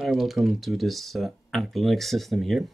Hi, welcome to this uh, Linux system here.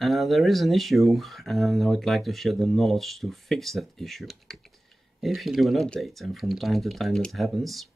Uh, there is an issue and I would like to share the knowledge to fix that issue. If you do an update, and from time to time that happens,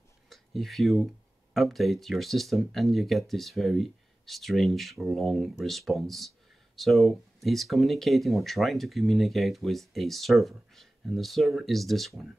if you update your system and you get this very strange long response. So he's communicating or trying to communicate with a server and the server is this one.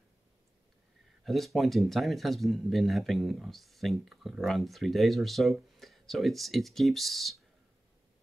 At this point in time, it has been, been happening, I think, around three days or so. So it's it keeps,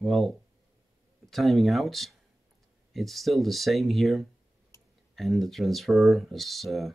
well, timing out. It's still the same here, and the transfer is uh,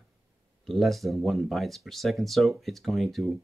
less than one bytes per second. So it's going to,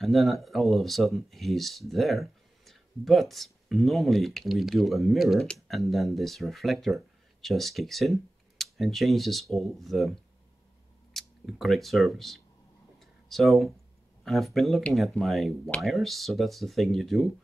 and then all of a sudden he's there. But normally we do a mirror, and then this reflector just kicks in and changes all the correct servers. So I've been looking at my wires, so that's the thing you do.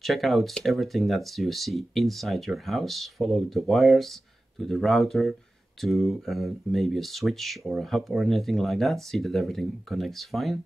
Check out everything that you see inside your house, follow the wires to the router, to uh, maybe a switch or a hub or anything like that, see that everything connects fine.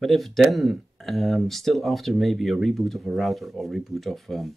But if then, um, still after maybe a reboot of a router or reboot of um,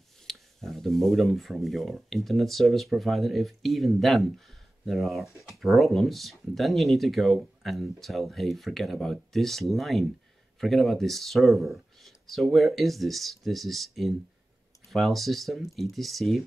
uh, the modem from your internet service provider, if even then there are problems, then you need to go and tell, hey, forget about this line, forget about this server. So where is this? This is in file system, etc.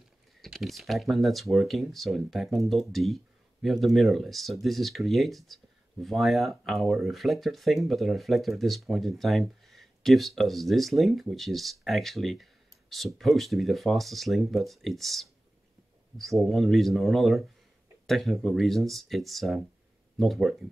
It's pacman that's working. So in pacman.d, we have the mirror list. So this is created via our reflector thing, but the reflector at this point in time gives us this link, which is actually supposed to be the fastest link, but it's for one reason or another technical reasons it's uh, not working.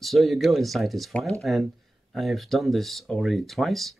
So you go inside this file and I've done this already twice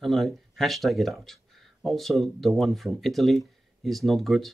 and I hashtag it out. Also the one from Italy is not good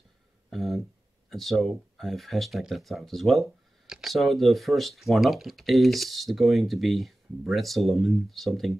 uh, and so I've hashtagged that out as well. So the first one up is going to be Bretzelamen something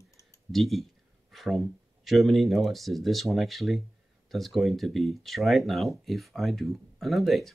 DE from Germany. No, it's this one actually. That's going to be tried now if I do an update.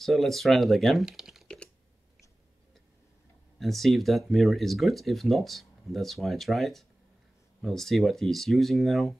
So let's try it again and see if that mirror is good. If not, that's why I tried. We'll see what he's using now.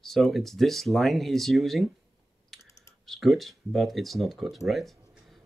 So it's this line he's using. It's good, but it's not good, right?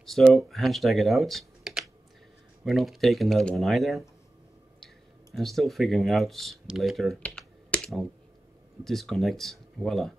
So hashtag it out. We're not taking that one either. I'm still figuring out later. I'll disconnect. Voila.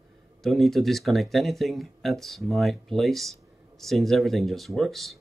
Don't need to disconnect anything at my place since everything just works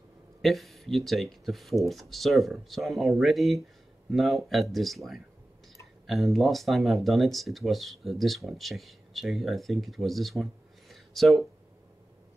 if you take the fourth server. So I'm already now at this line. And last time I've done it, it was uh, this one, check, check, I think it was this one. So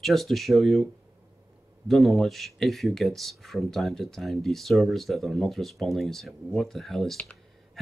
just to show you the knowledge, if you get from time to time these servers that are not responding and say, what the hell is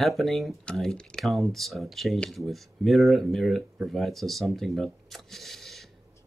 happening. I can't uh, change it with mirror. Mirror provides us something, but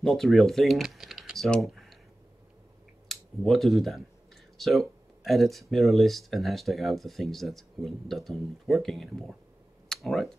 not the real thing. So what to do then? So edit mirror list and hashtag out the things that will that are not working anymore. All right.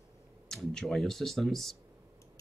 Enjoy your systems.